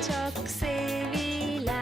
çok sevilen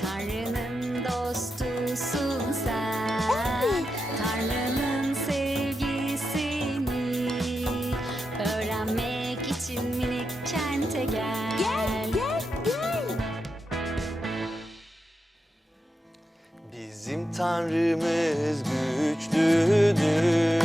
Tanrı'nın dostusun sen Tanrı'nın sevgisini Öğrenmek için minik kente gel Gel gel gel. Bizim Tanrımız güçlüdür.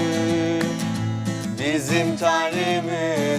Bizim Tanrımız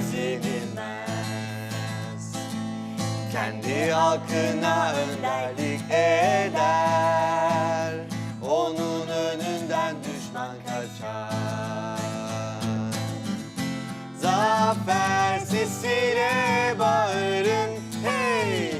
Kendi halkına önderlik eder. Onun önünden düşman kaçar. Zafer sesiyle bağırın hey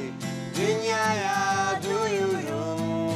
dünyaya duyurun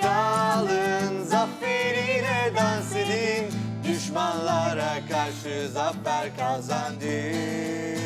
Kralın zaferiyle dans edin düşmanlara karşı zafer kazandı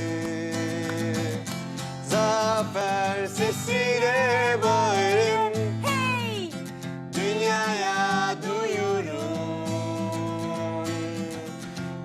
Zafer sesiyle bağırın. Hey. Dünyaya duyurun.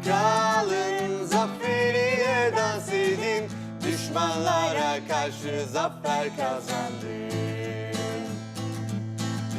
Kralın zaferiyle dans edin. Düşmanlara karşı zafer kazandı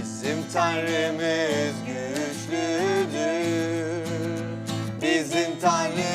Bizim Tanrımız güçlüdür. Bizim Tanrımız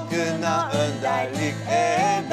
halkına önderlik eder.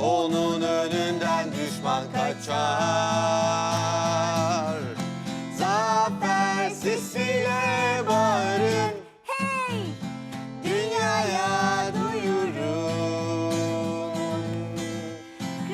Onun önünden düşman kaçar. Zafer sesiyle bağırın. Hey. Dünyaya duyurun.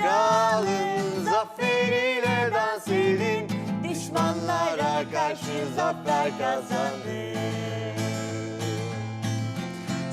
Kralın zaferiyle dans edin. Düşmanlara karşı zafer kazandı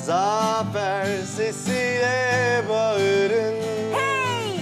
Zafer sesiyle bağırın. Hey.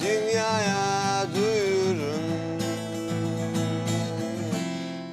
Dünyaya duyurun.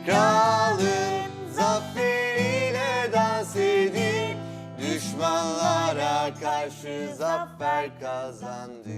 Kralın zaferiyle dans edin. Düşmanlara karşı zafer kazandı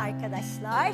Arkadaşlar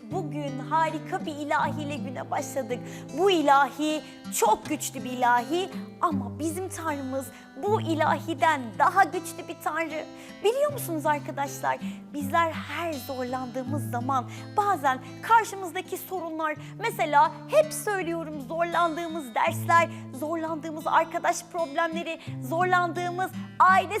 bugün harika bir ilahiyle güne başladık. Bu ilahi çok güçlü bir ilahi ama bizim Tanrımız bu ilahiden daha güçlü bir Tanrı. Biliyor musunuz arkadaşlar? Bizler her zorlandığımız zaman bazen karşımızdaki sorunlar mesela hep söylüyorum zorlandığımız dersler, zorlandığımız arkadaş problemleri, zorlandığımız aile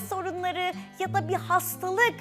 sorunları ya da bir hastalık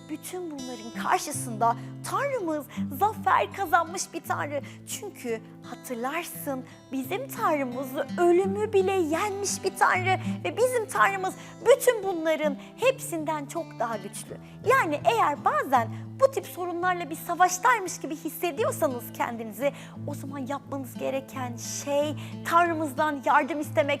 bütün bunların karşısında Tanrımız zafer kazanmış bir Tanrı. Çünkü hatırlarsın bizim Tanrımız ölümü bile yenmiş bir Tanrı ve bizim Tanrımız bütün bunların hepsinden çok daha güçlü. Yani eğer bazen bu tip sorunlarla bir savaştaymış gibi hissediyorsanız kendinizi o zaman yapmanız gereken şey Tanrımızdan yardım istemek.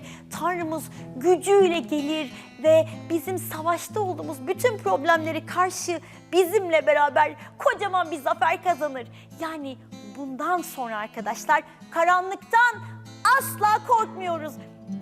Tanrımız gücüyle gelir ve bizim savaşta olduğumuz bütün problemleri karşı bizimle beraber kocaman bir zafer kazanır. Yani bundan sonra arkadaşlar karanlıktan asla korkmuyoruz.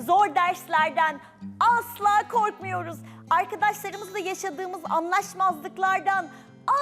Zor derslerden asla korkmuyoruz. Arkadaşlarımızla yaşadığımız anlaşmazlıklardan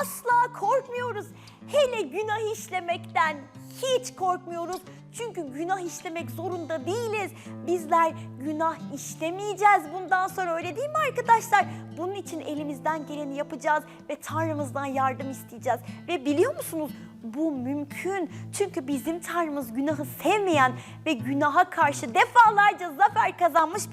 asla korkmuyoruz. Hele günah işlemekten hiç korkmuyoruz. Çünkü günah işlemek zorunda değiliz. Bizler günah işlemeyeceğiz bundan sonra öyle değil mi arkadaşlar? Bunun için elimizden geleni yapacağız ve Tanrımızdan yardım isteyeceğiz. Ve biliyor musunuz bu mümkün. Çünkü bizim Tanrımız günahı sevmeyen ve günaha karşı defalarca zafer kazanmış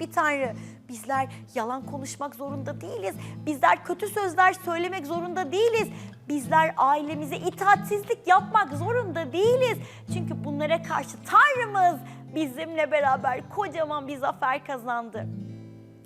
bir Tanrı. Bizler yalan konuşmak zorunda değiliz. Bizler kötü sözler söylemek zorunda değiliz. Bizler ailemize itaatsizlik yapmak zorunda değiliz. Çünkü bunlara karşı Tanrımız bizimle beraber kocaman bir zafer kazandı.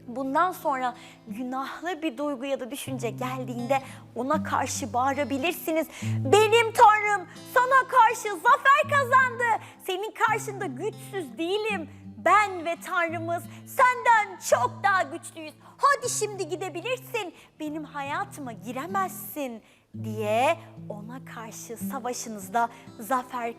Bundan sonra günahlı bir duygu ya da düşünce geldiğinde ona karşı bağırabilirsiniz. Benim Tanrım sana karşı zafer kazandı. Senin karşında güçsüz değilim. Ben ve Tanrımız senden çok daha güçlüyüz. Hadi şimdi gidebilirsin. Benim hayatıma giremezsin diye ona karşı savaşınızda zafer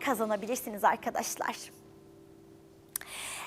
kazanabilirsiniz arkadaşlar.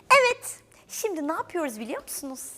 Evet, şimdi ne yapıyoruz biliyor musunuz?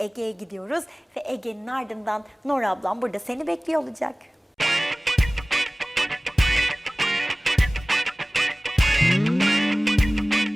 Ege'ye gidiyoruz ve Ege'nin ardından Nur ablam burada seni bekliyor olacak.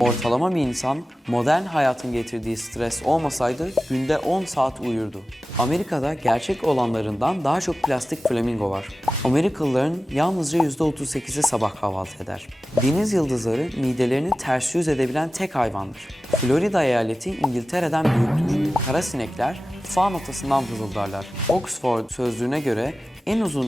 Ortalama bir insan modern hayatın getirdiği stres olmasaydı günde 10 saat uyurdu. Amerika'da gerçek olanlarından daha çok plastik flamingo var. Amerikalıların yalnızca %38'i sabah kahvaltı eder. Deniz yıldızları midelerini ters yüz edebilen tek hayvandır. Florida eyaleti İngiltere'den büyüktür. Kara sinekler fan atasından vızıldarlar. Oxford sözlüğüne göre en uzun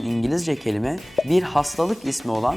İngilizce kelime bir hastalık ismi olan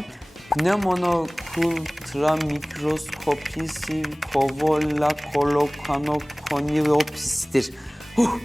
Pneumonocultra microscopisi kovola kolokano koniopis'tir. Huh!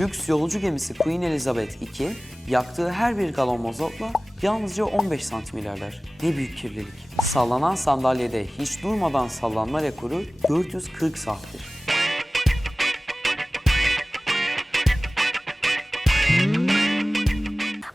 Lüks yolcu gemisi Queen Elizabeth II yaktığı her bir galon mazotla yalnızca 15 santim ilerler. Ne büyük kirlilik. Sallanan sandalyede hiç durmadan sallanma rekoru 440 saattir.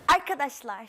Arkadaşlar,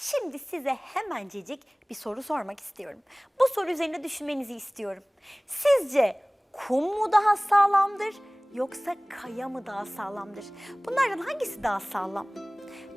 şimdi size hemencecik bir soru sormak istiyorum. Bu soru üzerine düşünmenizi istiyorum. Sizce kum mu daha sağlamdır yoksa kaya mı daha sağlamdır? Bunlardan hangisi daha sağlam?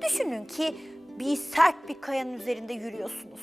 Düşünün ki bir sert bir kayanın üzerinde yürüyorsunuz.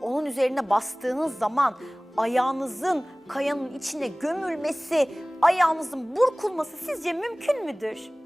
Onun üzerine bastığınız zaman ayağınızın kayanın içine gömülmesi, ayağınızın burkulması sizce mümkün müdür?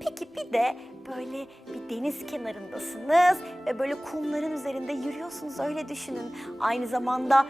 Peki bir de böyle bir deniz kenarındasınız ve böyle kumların üzerinde yürüyorsunuz öyle düşünün. Aynı zamanda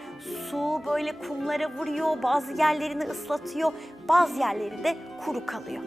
su böyle kumlara vuruyor, bazı yerlerini ıslatıyor, bazı yerleri de kuru kalıyor.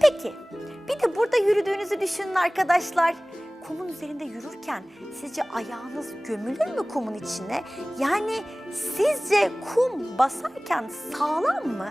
Peki bir de burada yürüdüğünüzü düşünün arkadaşlar. Kumun üzerinde yürürken sizce ayağınız gömülür mü kumun içine? Yani sizce kum basarken sağlam mı?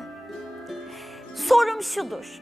Sorum şudur.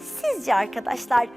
Sizce arkadaşlar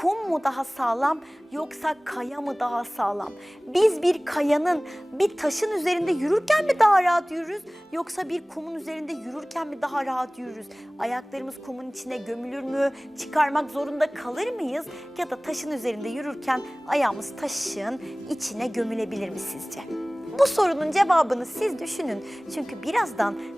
kum mu daha sağlam yoksa kaya mı daha sağlam? Biz bir kayanın bir taşın üzerinde yürürken mi daha rahat yürürüz yoksa bir kumun üzerinde yürürken mi daha rahat yürürüz? Ayaklarımız kumun içine gömülür mü? Çıkarmak zorunda kalır mıyız? Ya da taşın üzerinde yürürken ayağımız taşın içine gömülebilir mi sizce? Bu sorunun cevabını siz düşünün. Çünkü birazdan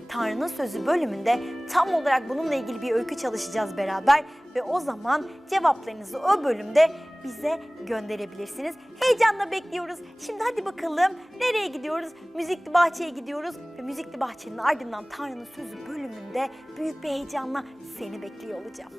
Tanrı'nın Sözü bölümünde tam olarak bununla ilgili bir öykü çalışacağız beraber. Ve o zaman cevaplarınızı o bölümde bize gönderebilirsiniz. Heyecanla bekliyoruz. Şimdi hadi bakalım nereye gidiyoruz? Müzikli Bahçe'ye gidiyoruz. Ve Müzikli Bahçe'nin ardından Tanrı'nın Sözü bölümünde büyük bir heyecanla seni bekliyor olacağım.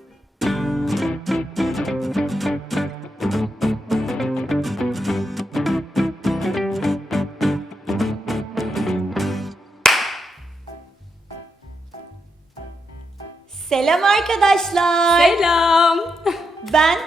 Selam arkadaşlar. Selam. Ben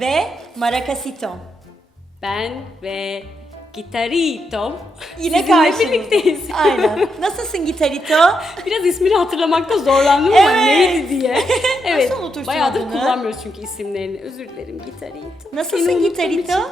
ve Maracasito. Ben ve Gitarito. Yine karşınızda. birlikteyiz. Aynen. Nasılsın Gitarito? Biraz ismini hatırlamakta zorlandım ama Evet. neydi diye. Evet. unutursun Bayağıdır adını? kullanmıyoruz çünkü isimlerini. Özür dilerim Gitarito. Nasılsın Gitarito?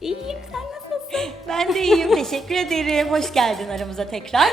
İyiyim sen nasılsın? Ben de iyiyim. Teşekkür ederim. Hoş geldin aramıza tekrar.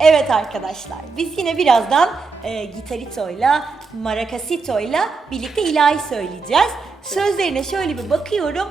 Evet arkadaşlar, biz yine birazdan e, Gitarito'yla, Maracasito'yla birlikte ilahi söyleyeceğiz. Sözlerine şöyle bir bakıyorum.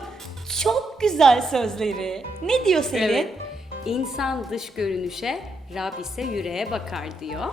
Çok güzel sözleri. Ne diyor Selin? Evet. İnsan dış görünüşe, Rab ise yüreğe bakar diyor.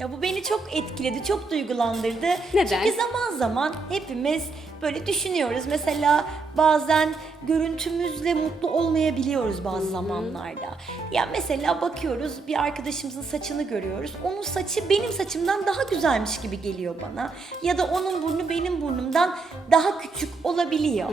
Ya bu beni çok etkiledi, çok duygulandırdı. Neden? Çünkü zaman zaman hepimiz böyle düşünüyoruz. Mesela bazen görüntümüzle mutlu olmayabiliyoruz bazı zamanlarda. Ya mesela bakıyoruz bir arkadaşımızın saçını görüyoruz. Onun saçı benim saçımdan daha güzelmiş gibi geliyor bana. Ya da onun burnu benim burnumdan daha küçük olabiliyor.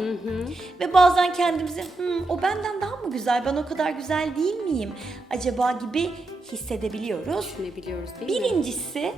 Ve bazen kendimizi "Hmm, o benden daha mı güzel, ben o kadar güzel değil miyim acaba gibi hissedebiliyoruz. Düşünebiliyoruz değil mi? Birincisi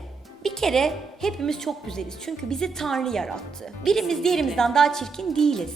bir kere hepimiz çok güzeliz. Çünkü bizi Tanrı yarattı. Birimiz diğerimizden daha çirkin değiliz.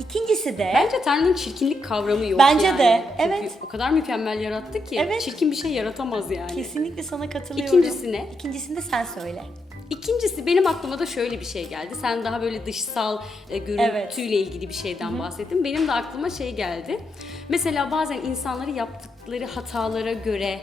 İkincisi de Bence Tanrı'nın çirkinlik kavramı yok Bence yani. de, Çünkü evet. o kadar mükemmel yarattı ki Evet. çirkin bir şey yaratamaz yani. kesinlikle sana katılıyorum. İkincisi ne? İkincisini de sen söyle. İkincisi benim aklıma da şöyle bir şey geldi. Sen daha böyle dışsal e, görüntüyle Evet. ilgili bir şeyden bahsettin. Benim de aklıma şey geldi. Mesela bazen insanları yaptıkları hatalara göre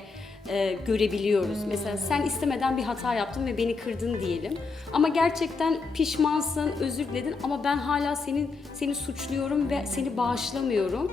e, görebiliyoruz. Mesela sen istemeden bir hata yaptın ve beni kırdın diyelim. Ama gerçekten pişmansın, özür diledin ama ben hala senin seni suçluyorum ve seni bağışlamıyorum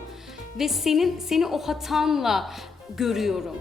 ve senin seni o hatanla görüyorum.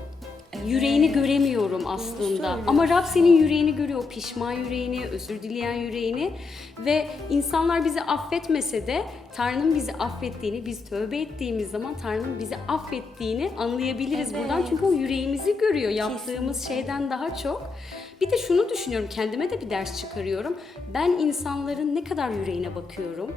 Yüreğini göremiyorum aslında. Ama Rab senin yüreğini görüyor. Pişman yüreğini, özür dileyen yüreğini ve insanlar bizi affetmese de Tanrı'nın bizi affettiğini, biz tövbe ettiğimiz zaman Tanrı'nın bizi affettiğini anlayabiliriz buradan. Çünkü o yüreğimizi görüyor yaptığımız şeyden daha çok. Bir de şunu düşünüyorum, kendime de bir ders çıkarıyorum. Ben insanların ne kadar yüreğine bakıyorum.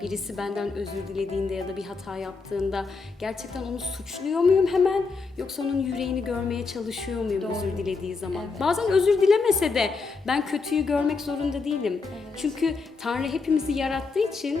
Birisi benden özür dilediğinde ya da bir hata yaptığında gerçekten onu suçluyor muyum hemen yoksa onun yüreğini görmeye çalışıyor muyum özür dilediği zaman? Bazen özür dilemese de ben kötüyü görmek zorunda değilim. Çünkü Tanrı hepimizi yarattığı için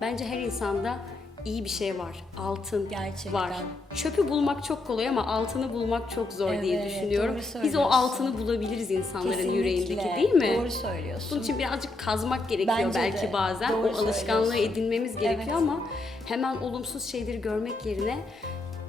bence her insanda iyi bir şey var. Altın Gerçekten. var. Çöpü bulmak çok kolay ama altını bulmak çok zor diye Evet, düşünüyorum. doğru Biz o altını bulabiliriz insanların Kesinlikle. yüreğindeki değil mi? Doğru söylüyorsun. Bunun için birazcık kazmak gerekiyor Bence belki de. bazen. Doğru o alışkanlığı edinmemiz gerekiyor Evet. ama hemen olumsuz şeyleri görmek yerine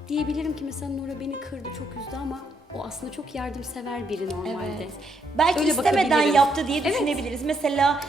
diyebilirim ki mesela Nura beni kırdı, çok üzdü ama o aslında çok yardımsever biri normalde. Evet. Belki Öyle istemeden yaptı diye Evet. düşünebiliriz. Mesela a-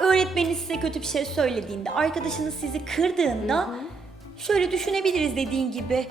öğretmeniniz size kötü bir şey söylediğinde, arkadaşınız sizi kırdığında şöyle düşünebiliriz dediğin gibi.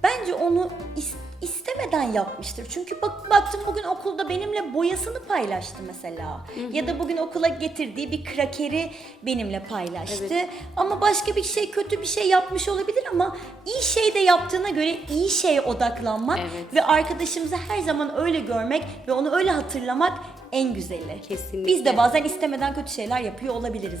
Bence onu is- istemeden yapmıştır. Çünkü bak baktım bugün okulda benimle boyasını paylaştı mesela. Ya da bugün okula getirdiği bir krakeri benimle paylaştı. Evet. Ama başka bir şey kötü bir şey yapmış olabilir ama iyi şey de yaptığına göre iyi şeye odaklanmak Evet. ve arkadaşımızı her zaman öyle görmek ve onu öyle hatırlamak en güzeli. Kesinlikle. Biz de bazen istemeden kötü şeyler yapıyor olabiliriz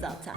zaten.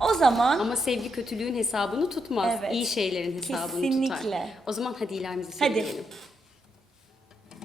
O zaman Ama sevgi kötülüğün hesabını tutmaz. Evet. İyi şeylerin hesabını tutar. Kesinlikle. O zaman hadi ilerimizi Hadi. söyleyelim.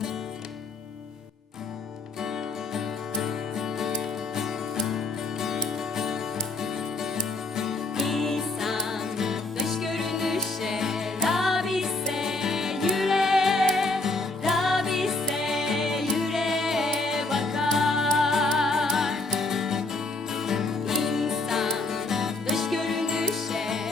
İnsan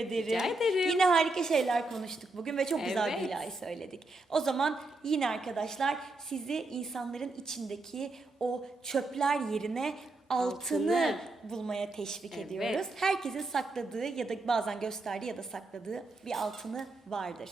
ederim. Rica ederim. Yine harika şeyler konuştuk bugün ve çok güzel bir Evet. ilahi söyledik. O zaman yine arkadaşlar sizi insanların içindeki o çöpler yerine altını, Altını. bulmaya teşvik Evet. ediyoruz. Herkesin sakladığı ya da bazen gösterdiği ya da sakladığı bir altını vardır.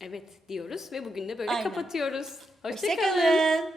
Evet diyoruz ve bugün de böyle Aynen. kapatıyoruz. Hoşçakalın. Hoşçakalın.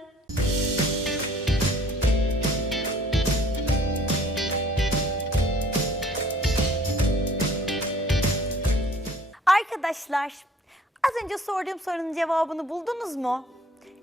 Arkadaşlar, az önce sorduğum sorunun cevabını buldunuz mu?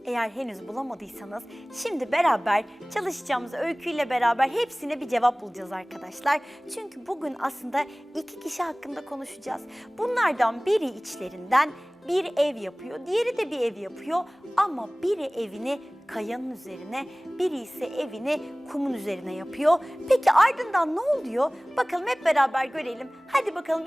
Eğer henüz bulamadıysanız şimdi beraber çalışacağımız öyküyle beraber hepsine bir cevap bulacağız arkadaşlar. Çünkü bugün aslında iki kişi hakkında konuşacağız. Bunlardan biri içlerinden bir ev yapıyor, diğeri de bir ev yapıyor ama biri evini kayanın üzerine, biri ise evini kumun üzerine yapıyor. Peki ardından ne oluyor? Bakalım hep beraber görelim. Hadi bakalım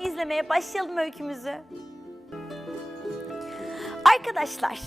izlemeye başlayalım öykümüzü. Arkadaşlar,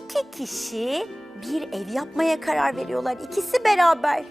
iki kişi bir ev yapmaya karar veriyorlar. İkisi beraber.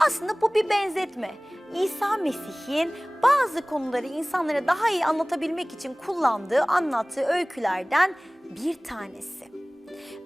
Aslında bu bir benzetme. İsa Mesih'in bazı konuları insanlara daha iyi anlatabilmek için kullandığı, anlattığı öykülerden bir tanesi.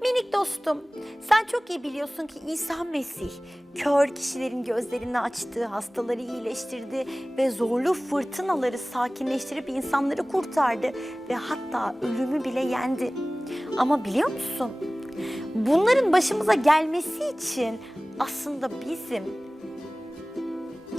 Minik dostum, sen çok iyi biliyorsun ki İsa Mesih kör kişilerin gözlerini açtı, hastaları iyileştirdi ve zorlu fırtınaları sakinleştirip insanları kurtardı ve hatta ölümü bile yendi. Ama biliyor musun? Bunların başımıza gelmesi için aslında bizim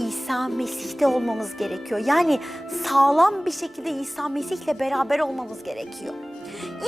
İsa Mesih'te olmamız gerekiyor. Yani sağlam bir şekilde İsa Mesih'le beraber olmamız gerekiyor.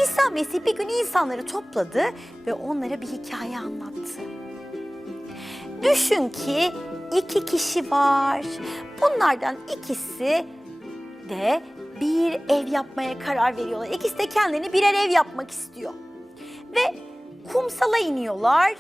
İsa Mesih bir gün insanları topladı ve onlara bir hikaye anlattı. Düşün ki iki kişi var. Bunlardan ikisi de bir ev yapmaya karar veriyorlar. İkisi de kendilerine birer ev yapmak istiyor. Ve kumsala iniyorlar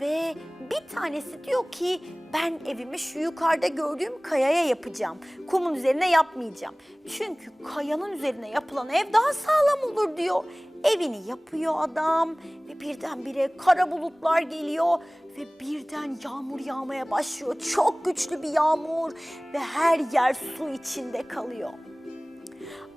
ve bir tanesi diyor ki ben evimi şu yukarıda gördüğüm kayaya yapacağım. Kumun üzerine yapmayacağım. Çünkü kayanın üzerine yapılan ev daha sağlam olur diyor. Evini yapıyor adam ve birdenbire kara bulutlar geliyor ve birden yağmur yağmaya başlıyor. Çok güçlü bir yağmur ve her yer su içinde kalıyor.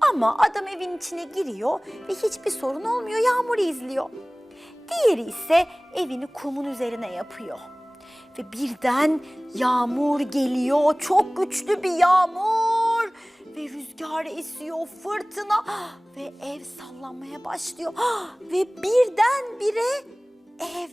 Ama adam evin içine giriyor ve hiçbir sorun olmuyor. Yağmuru izliyor. Diğeri ise evini kumun üzerine yapıyor. Ve birden yağmur geliyor. Çok güçlü bir yağmur. Ve rüzgar esiyor, fırtına ve ev sallanmaya başlıyor. Ve birdenbire ev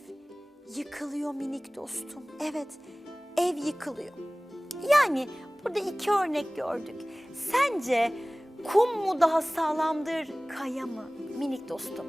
yıkılıyor minik dostum. Evet, ev yıkılıyor. Yani burada iki örnek gördük. Sence kum mu daha sağlamdır, kaya mı? Minik dostum.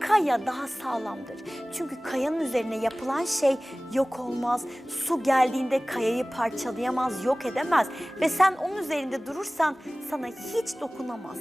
Kaya daha sağlamdır. Çünkü kayanın üzerine yapılan şey yok olmaz. Su geldiğinde kayayı parçalayamaz, yok edemez. Ve sen onun üzerinde durursan sana hiç dokunamaz.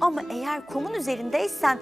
Ama eğer kumun üzerindeysen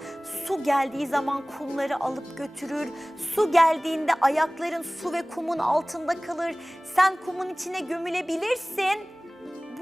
su geldiği zaman kumları alıp götürür. Su geldiğinde ayakların su ve kumun altında kalır. Sen kumun içine gömülebilirsin.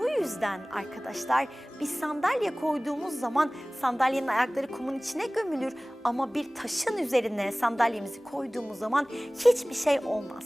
Bu yüzden arkadaşlar bir sandalye koyduğumuz zaman sandalyenin ayakları kumun içine gömülür ama bir taşın üzerine sandalyemizi koyduğumuz zaman hiçbir şey olmaz.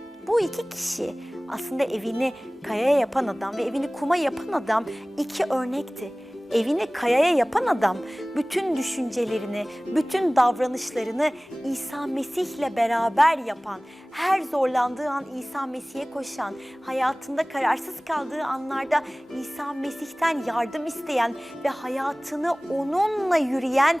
Bu iki kişi aslında evini kayaya yapan adam ve evini kuma yapan adam iki örnekti. Evini kayaya yapan adam bütün düşüncelerini, bütün davranışlarını İsa Mesih'le beraber yapan, her zorlandığı an İsa Mesih'e koşan, hayatında kararsız kaldığı anlarda İsa Mesih'ten yardım isteyen ve hayatını onunla yürüyen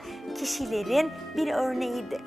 kişilerin bir örneğiydi.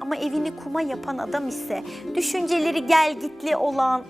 Ama evini kuma yapan adam ise düşünceleri gel gitli olan,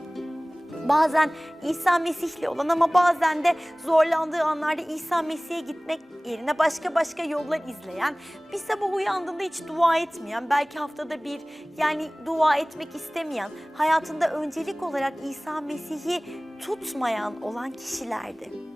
bazen İsa Mesih'le olan ama bazen de zorlandığı anlarda İsa Mesih'e gitmek yerine başka başka yollar izleyen, bir sabah uyandığında hiç dua etmeyen, belki haftada bir yani dua etmek istemeyen, hayatında öncelik olarak İsa Mesih'i tutmayan olan kişilerdi.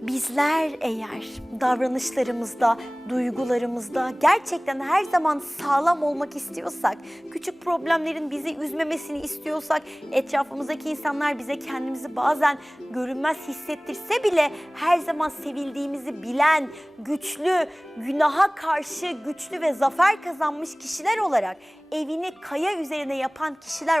Bizler eğer davranışlarımızda, duygularımızda gerçekten her zaman sağlam olmak istiyorsak, küçük problemlerin bizi üzmemesini istiyorsak, etrafımızdaki insanlar bize kendimizi bazen görünmez hissettirse bile her zaman sevildiğimizi bilen, güçlü, günaha karşı güçlü ve zafer kazanmış kişiler olarak evini kaya üzerine yapan kişiler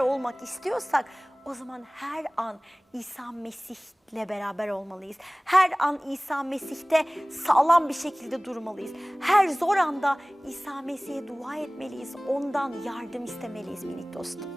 olmak istiyorsak o zaman her an İsa Mesih'le beraber olmalıyız. Her an İsa Mesih'te sağlam bir şekilde durmalıyız. Her zor anda İsa Mesih'e dua etmeliyiz. Ondan yardım istemeliyiz minik dostum.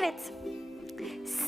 Evet,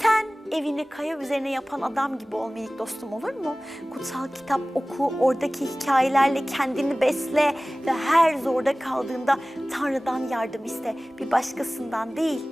sen evini kaya üzerine yapan adam gibi ol minik dostum olur mu? Kutsal kitap oku, oradaki hikayelerle kendini besle ve her zorda kaldığında Tanrı'dan yardım iste, bir başkasından değil.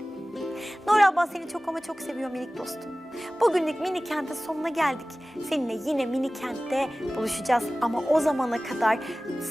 Nur abla seni çok ama çok seviyor minik dostum. Bugünlük mini kentin sonuna geldik. Seninle yine mini kentte buluşacağız ama o zamana kadar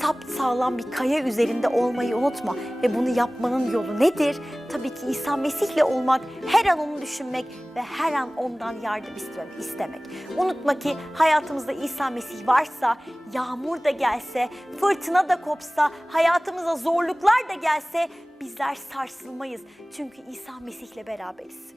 sap sağlam bir kaya üzerinde olmayı unutma. Ve bunu yapmanın yolu nedir? Tabii ki İsa Mesih'le olmak, her an onu düşünmek ve her an ondan yardım iste- istemek. Unutma ki hayatımızda İsa Mesih varsa, yağmur da gelse, fırtına da kopsa, hayatımıza zorluklar da gelse bizler sarsılmayız. Çünkü İsa Mesih'le beraberiz.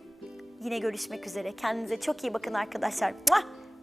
Yine görüşmek üzere. Kendinize çok iyi bakın arkadaşlar.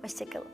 Hoşçakalın.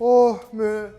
Oh be!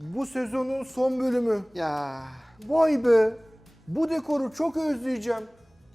Bu sezonun son bölümü. Ya Vay be! Bu dekoru çok özleyeceğim.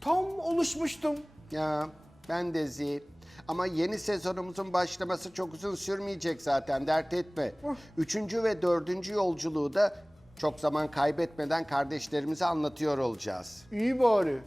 Tam alışmıştım. Ya ben de Zil. Ama yeni sezonumuzun başlaması çok uzun sürmeyecek zaten dert etme. Üçüncü ve dördüncü yolculuğu da çok zaman kaybetmeden kardeşlerimize anlatıyor olacağız. İyi bari.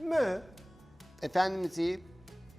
Ne? Efendim Zil?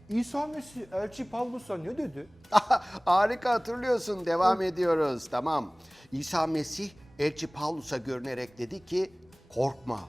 İsa Mesih Elçi Pavlus'a ne dedi? Harika hatırlıyorsun devam ediyoruz tamam. İsa Mesih Elçi Paulus'a görünerek dedi ki korkma,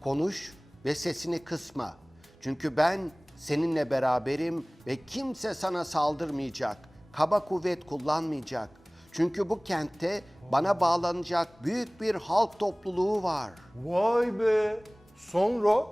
konuş ve sesini kısma. Çünkü ben seninle beraberim ve kimse sana saldırmayacak, kaba kuvvet kullanmayacak. Çünkü bu kentte bana bağlanacak büyük bir halk topluluğu var. Vay be! Sonra?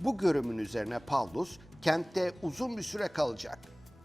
Bu görümün üzerine Paulus kentte uzun bir süre kalacak.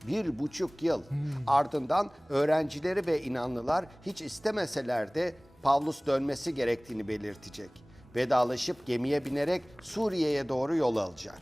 Bir buçuk yıl. Ardından öğrencileri ve inanlılar hiç istemeseler de Pavlus dönmesi gerektiğini belirtecek. Vedalaşıp gemiye binerek Suriye'ye doğru yol alacak.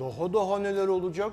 Daha daha neler olacak?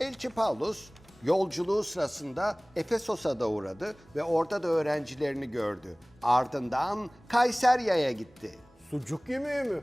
Elçi Paulus yolculuğu sırasında Efesos'a da uğradı ve orada da öğrencilerini gördü. Ardından Kayserya'ya gitti. Sucuk yemeği mi?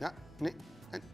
Ya, ne,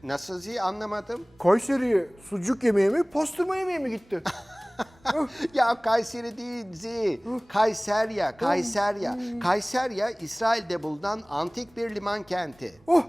nasıl anlamadım. Kayseri'ye sucuk yemeği mi, pastırma yemeği mi gitti? ya Kayseri değil Zi. Kayserya, Kayserya. Kayserya İsrail'de bulunan antik bir liman kenti. oh,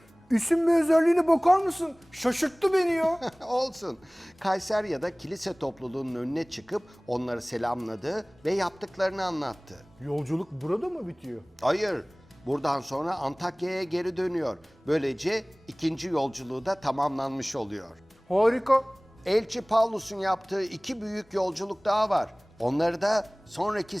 isim ve özelliğine bakar mısın? Şaşırttı beni ya. Olsun. Kayserya'da kilise topluluğunun önüne çıkıp onları selamladı ve yaptıklarını anlattı. Yolculuk burada mı bitiyor? Hayır. Buradan sonra Antakya'ya geri dönüyor. Böylece ikinci yolculuğu da tamamlanmış oluyor. Harika. Elçi Paulus'un yaptığı iki büyük yolculuk daha var. Onları da sonraki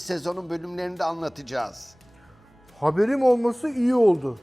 sezonun bölümlerinde anlatacağız. Haberim olması iyi oldu.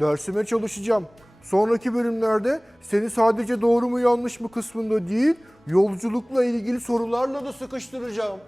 Dersime çalışacağım. Sonraki bölümlerde seni sadece doğru mu yanlış mı kısmında değil, yolculukla ilgili sorularla da sıkıştıracağım.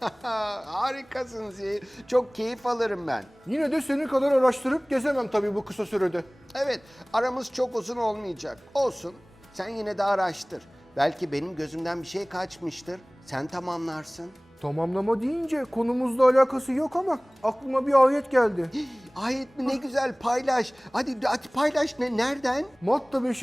Harikasın Zi. Çok keyif alırım ben. Yine de senin kadar araştırıp gezemem tabii bu kısa sürede. Evet, aramız çok uzun olmayacak. Olsun, sen yine de araştır. Belki benim gözümden bir şey kaçmıştır. Sen tamamlarsın. Tamamlama deyince konumuzla alakası yok ama aklıma bir ayet geldi. Ayet mi ne güzel paylaş. Hadi, hadi paylaş ne nereden? Matta 5.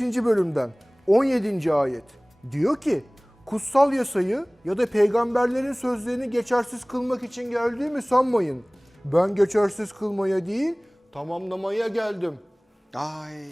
bölümden 17. ayet. Diyor ki, kutsal yasayı ya da peygamberlerin sözlerini geçersiz kılmak için geldiğimi sanmayın. Ben geçersiz kılmaya değil, tamamlamaya geldim. Ay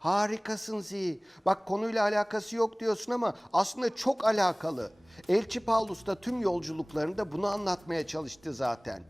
harikasın Zi. Bak konuyla alakası yok diyorsun ama aslında çok alakalı. Elçi Paulus da tüm yolculuklarında bunu anlatmaya çalıştı zaten.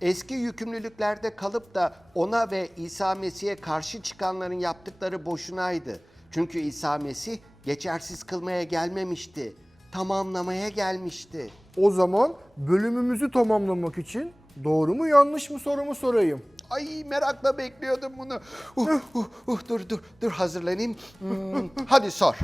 Eski yükümlülüklerde kalıp da ona ve İsa Mesih'e karşı çıkanların yaptıkları boşunaydı. Çünkü İsa Mesih geçersiz kılmaya gelmemişti. Tamamlamaya gelmişti. O zaman bölümümüzü tamamlamak için doğru mu yanlış mı sorumu sorayım. Ay merakla bekliyordum bunu. Uh, uh, uh, dur dur dur hazırlanayım. Hmm, hadi sor.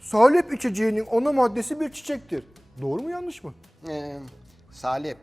Salep içeceğinin ana maddesi bir çiçektir. Doğru mu yanlış mı? Ee, salep.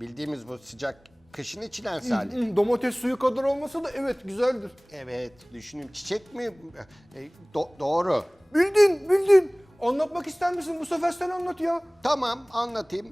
Bildiğimiz bu sıcak kışın içilen salep. Hmm, Domates suyu kadar olmasa da evet güzeldir. Evet, düşünün çiçek mi? Ee, do- doğru. Bildin, bildin. Anlatmak ister misin? Bu sefer sen anlat ya. Tamam, anlatayım.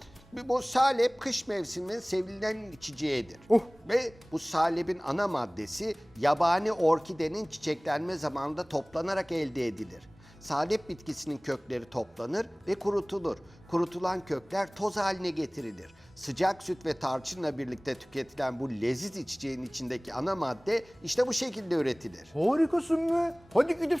Bu salep kış mevsiminin sevilen içeceğidir. Oh. Ve bu salepin ana maddesi yabani orkidenin çiçeklenme zamanında toplanarak elde edilir. Salep bitkisinin kökleri toplanır ve kurutulur. Kurutulan kökler toz haline getirilir. Sıcak süt ve tarçınla birlikte tüketilen bu leziz içeceğin içindeki ana madde işte bu şekilde üretilir. Harikasın be. Hadi gidip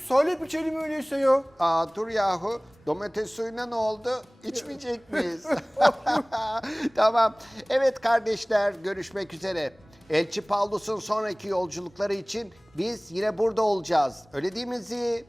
salep içelim öyleyse ya. Aa dur yahu domates suyuna ne oldu? İçmeyecek miyiz? tamam. Evet kardeşler görüşmek üzere. Elçi Paulus'un sonraki yolculukları için biz yine burada olacağız. Öyle değil mi Zi?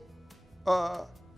Aa,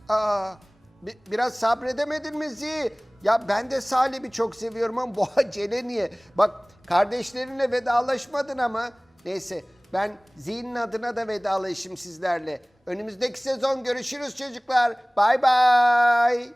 aa, bi- biraz sabredemedin mi Zi? Ya ben de Salim'i çok seviyorum ama bu acele niye? Bak kardeşlerinle vedalaşmadın ama. Neyse ben Zi'nin adına da vedalaşayım sizlerle. Önümüzdeki sezon görüşürüz çocuklar. Bay bay.